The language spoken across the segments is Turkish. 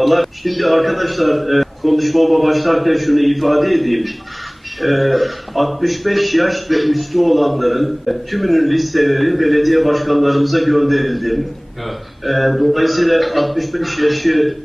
Vallahi Şimdi arkadaşlar e, konuşmama başlarken şunu ifade edeyim. E, 65 yaş ve üstü olanların e, tümünün listeleri belediye başkanlarımıza gönderildi. Evet. E, dolayısıyla 65 yaşı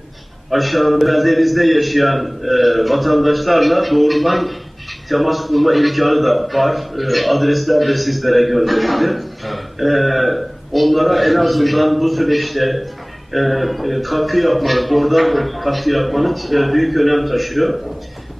aşağı beldenizde yaşayan e, vatandaşlarla doğrudan temas kurma imkanı da var. E, adresler de sizlere gönderildi. Evet. Ee, onlara en azından bu süreçte e, e, katkı yapmanız, oradan katkı yapmanız e, büyük önem taşıyor.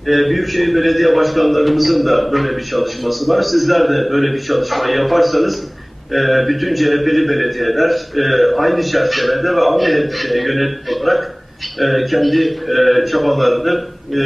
E, Büyükşehir Belediye Başkanlarımızın da böyle bir çalışması var. Sizler de böyle bir çalışmayı yaparsanız e, bütün CHP'li belediyeler e, aynı çerçevede ve aynı hedefe yönelik olarak e, kendi e, çabalarını e,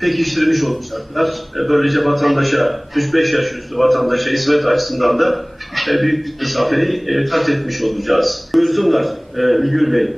pekiştirmiş olacaklar. E, Böylece vatandaşa, 35 yaş üstü vatandaşa hizmet açısından da e, büyük bir mesafeyi e, kat etmiş olacağız. E, Bey.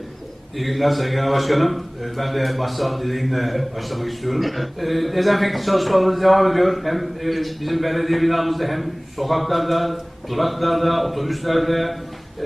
İyi günler Sayın Genel Başkanım. Ee, Ben de başsağlık dileğimle başlamak istiyorum. Ee, Dezenfekte çalışmalarımız devam ediyor. Hem e, bizim belediye binamızda hem sokaklarda, duraklarda, otobüslerde,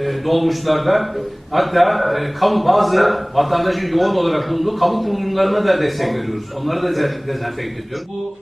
e, dolmuşlarda hatta e, kamu bazı vatandaşın yoğun olarak bulunduğu kamu kurumlarına da destek veriyoruz. Onları da dez- dezenfekte ediyoruz. Bu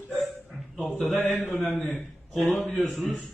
noktada en önemli konu biliyorsunuz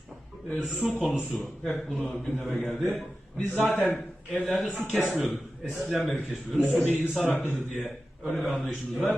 su konusu. Hep bunu gündeme geldi. Biz zaten evlerde su kesmiyorduk. Eskiden beri kesmiyoruz. Su bir insan hakkıdır diye öyle bir anlayışımız var.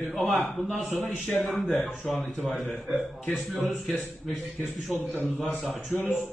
E, ama bundan sonra iş yerlerini de şu an itibariyle kesmiyoruz. Kesmiş, kesmiş olduklarımız varsa açıyoruz.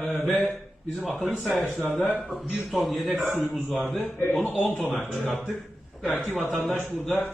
E, ve bizim akıllı sayaçlarda bir ton yedek suyumuz vardı. Onu 10 tona çıkarttık. Belki vatandaş burada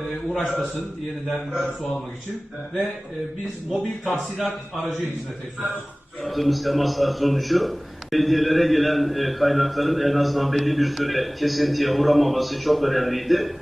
e, uğraşmasın yeniden su almak için ve e, biz mobil tahsilat aracı hizmete sunuyoruz. Yaptığımız temaslar sonucu belediyelere gelen e, kaynakların en azından belli bir süre kesintiye uğramaması çok önemliydi.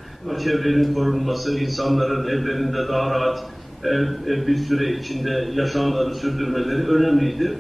Çevrenin korunması, insanların evlerinde daha rahat e, e, bir süre içinde yaşamlarını sürdürmeleri önemliydi.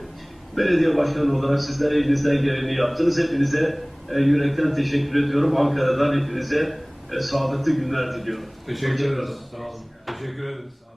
Belediye başkanı olarak sizler elinizden geleni yaptınız. Hepinize yürekten teşekkür ediyorum. Ankara'dan hepinize sağlıklı günler diliyorum. Teşekkür ederiz. Sağ olun. Teşekkür ederiz.